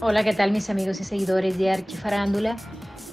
Hola, ¿qué tal mis amigos y seguidores de Archifarándula?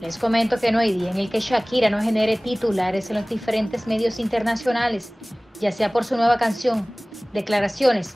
Les comento que no hay día en el que Shakira no genere titulares en los diferentes medios internacionales, ya sea por su nueva canción, declaraciones,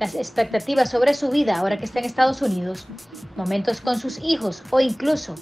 las expectativas sobre su vida ahora que está en Estados Unidos, momentos con sus hijos o incluso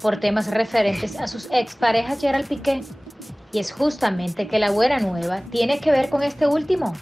por temas referentes a sus exparejas Gerald Piqué. Y es justamente que la buena nueva tiene que ver con este último.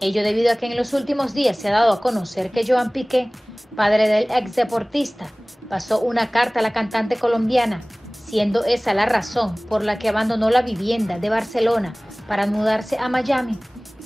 Ello debido a que en los últimos días se ha dado a conocer que Joan Piqué padre del ex deportista, pasó una carta a la cantante colombiana, siendo esa la razón por la que abandonó la vivienda de Barcelona para mudarse a Miami.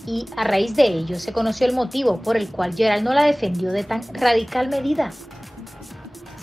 Y a raíz de ello se conoció el motivo por el cual Gerald no la defendió de tan radical medida.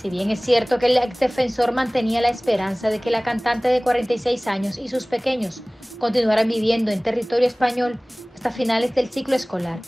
Si bien es cierto que el ex defensor mantenía la esperanza de que la cantante de 46 años y sus pequeños continuaran viviendo en territorio español hasta finales del ciclo escolar,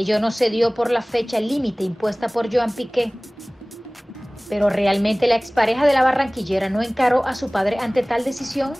Ello no se dio por la fecha límite impuesta por Joan Piqué. Pero realmente la expareja de la barranquillera no encaró a su padre ante tal decisión.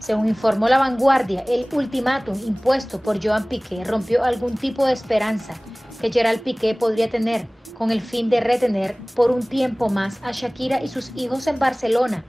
Según informó La Vanguardia, el ultimátum impuesto por Joan Piqué rompió algún tipo de esperanza que Gerald Piqué podría tener con el fin de retener por un tiempo más a Shakira y sus hijos en Barcelona.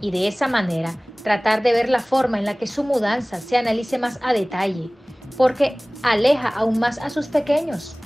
Y de esa manera tratar de ver la forma en la que su mudanza se analice más a detalle porque aleja aún más a sus pequeños.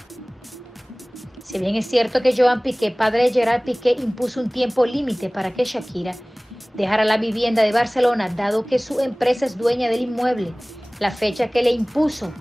Si bien es cierto que Joan Piqué, padre de Gerard Piqué, impuso un tiempo límite para que Shakira dejara la vivienda de Barcelona, dado que su empresa es dueña del inmueble, la fecha que le impuso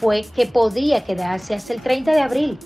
fue que podría quedarse hasta el 30 de abril.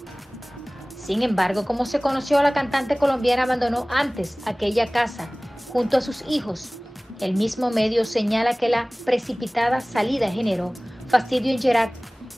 Sin embargo, como se conoció, la cantante colombiana abandonó antes aquella casa junto a sus hijos. El mismo medio señala que la precipitada salida generó fastidio en Gerard,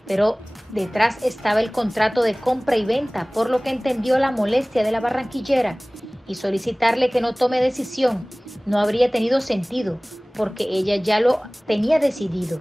pero detrás estaba el contrato de compra y venta, por lo que entendió la molestia de la barranquillera y solicitarle que no tome decisión no habría tenido sentido, porque ella ya lo tenía decidido.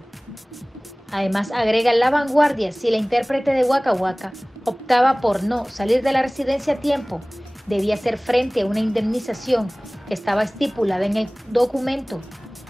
Además, agrega la vanguardia, si la intérprete de Waka Waka optaba por no salir de la residencia a tiempo, debía hacer frente a una indemnización que estaba estipulada en el documento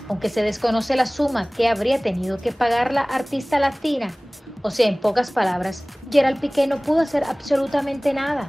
aunque se desconoce la suma que habría tenido que pagar la artista latina. O sea, en pocas palabras, Gerald Piqué no pudo hacer absolutamente nada.